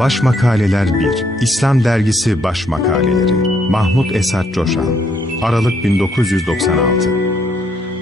Baş Makaleler 1 İslam Dergisi Baş Makaleleri Mahmut Esat Coşan Aralık 1996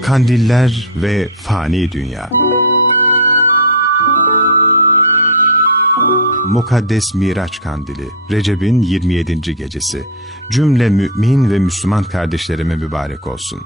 Kandiller ve Fani Dünya Mukaddes Miraç Kandili Recep'in 27. gecesi Cümle mümin ve Müslüman kardeşlerime mübarek olsun.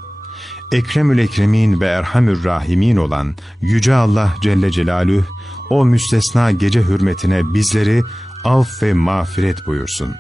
Ekremül Ekremin ve Erhamür Rahimin olan Yüce Allah Celle Celaluhu o müstesna gece hürmetine bizleri af ve mağfiret buyursun.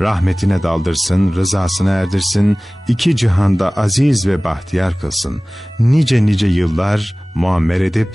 Rahmetine daldırsın, rızasına erdirsin, iki cihanda aziz ve bahtiyar kılsın. Nice nice yıllar muammer edip,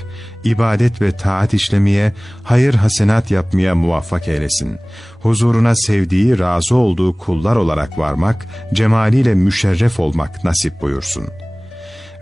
ibadet ve taat işlemeye, hayır hasenat yapmaya muvaffak eylesin. Huzuruna sevdiği, razı olduğu kullar olarak varmak, cemaliyle müşerref olmak nasip buyursun.''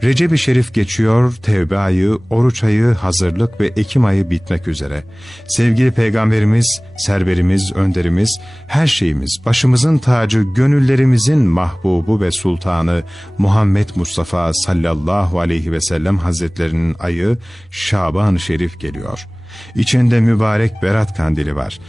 Recep-i Şerif geçiyor, Tevbe ayı, Oruç ayı, hazırlık ve Ekim ayı bitmek üzere. Sevgili Peygamberimiz, serverimiz, önderimiz, her şeyimiz, başımızın tacı, gönüllerimizin mahbubu ve sultanı Muhammed Mustafa sallallahu aleyhi ve sellem hazretlerinin ayı Şaban-ı Şerif geliyor. İçinde mübarek Berat kandili var.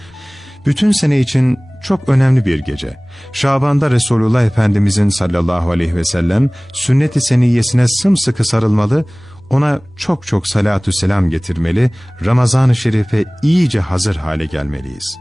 Bütün sene için çok önemli bir gece. Şaban'da Resulullah Efendimizin sallallahu aleyhi ve sellem sünnet-i seniyyesine sımsıkı sarılmalı, ona çok çok salatü selam getirmeli, Ramazan-ı Şerif'e iyice hazır hale gelmeliyiz.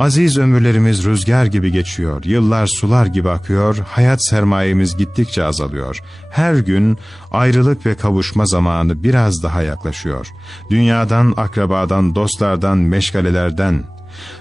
Aziz ömürlerimiz rüzgar gibi geçiyor, yıllar sular gibi akıyor, hayat sermayemiz gittikçe azalıyor. Her gün ayrılık ve kavuşma zamanı biraz daha yaklaşıyor. Dünyadan, akrabadan, dostlardan, meşgalelerden,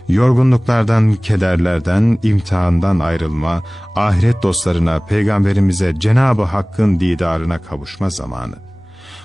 Yorgunluklardan, kederlerden, imtihandan ayrılma, ahiret dostlarına, peygamberimize, Cenab-ı Hakk'ın didarına kavuşma zamanı.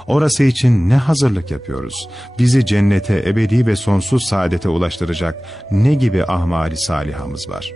Orası için ne hazırlık yapıyoruz? Bizi cennete, ebedi ve sonsuz saadete ulaştıracak ne gibi ahmali salihamız var?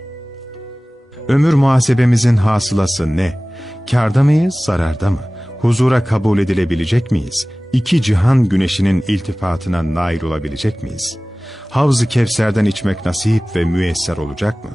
Ömür muhasebemizin hasılası ne? Karda mıyız, zararda mı? Huzura kabul edilebilecek miyiz? İki cihan güneşinin iltifatına nail olabilecek miyiz?'' Havz-ı Kevser'den içmek nasip ve müyesser olacak mı?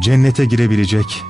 Cennete girebilecek,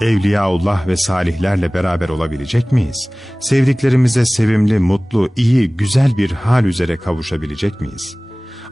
Evliyaullah ve salihlerle beraber olabilecek miyiz? Sevdiklerimize sevimli, mutlu, iyi, güzel bir hal üzere kavuşabilecek miyiz?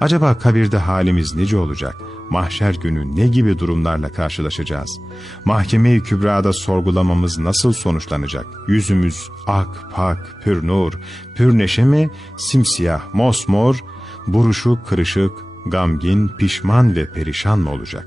Acaba kabirde halimiz nice olacak? Mahşer günü ne gibi durumlarla karşılaşacağız? Mahkeme-i Kübra'da sorgulamamız nasıl sonuçlanacak? Yüzümüz ak, pak, pür nur, pür neşe mi, simsiyah, mosmor, buruşuk, kırışık, gamgin, pişman ve perişan mı olacak?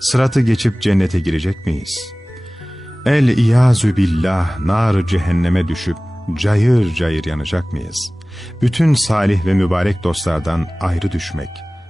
Sıratı geçip cennete girecek miyiz? El-İyazü billah nar cehenneme düşüp cayır cayır yanacak mıyız? Bütün salih ve mübarek dostlardan ayrı düşmek,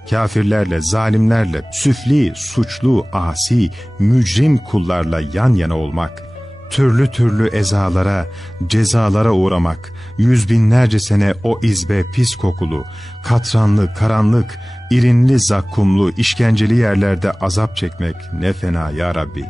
kafirlerle, zalimlerle, süfli, suçlu, asi, mücrim kullarla yan yana olmak, türlü türlü ezalara, cezalara uğramak, yüz binlerce sene o izbe pis kokulu, katranlı, karanlık, irinli, zakkumlu, işkenceli yerlerde azap çekmek ne fena ya Rabbi.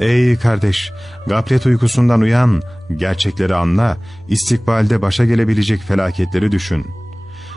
Ey kardeş, gaflet uykusundan uyan, gerçekleri anla, istikbalde başa gelebilecek felaketleri düşün.''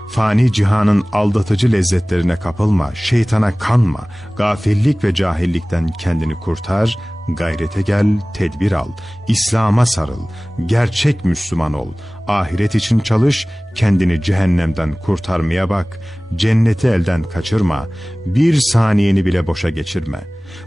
Fani cihanın aldatıcı lezzetlerine kapılma, şeytana kanma, gafillik ve cahillikten kendini kurtar, gayrete gel, tedbir al, İslam'a sarıl, gerçek Müslüman ol, ahiret için çalış, kendini cehennemden kurtarmaya bak, cenneti elden kaçırma, bir saniyeni bile boşa geçirme.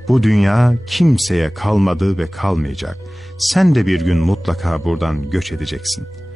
Bu dünya kimseye kalmadı ve kalmayacak. Sen de bir gün mutlaka buradan göç edeceksin.''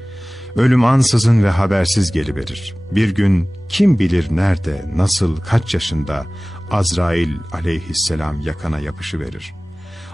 Ölüm ansızın ve habersiz geliverir. Bir gün kim bilir nerede, nasıl, kaç yaşında Azrail aleyhisselam yakana yapışıverir.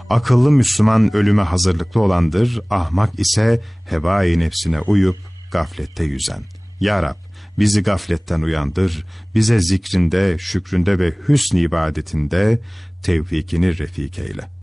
Akıllı Müslüman ölüme hazırlıklı olandır, ahmak ise hevai nefsine uyup gaflette yüzen. Ya Rab, bizi gafletten uyandır, bize zikrinde, şükründe ve hüsn ibadetinde tevfikini refik eyle.''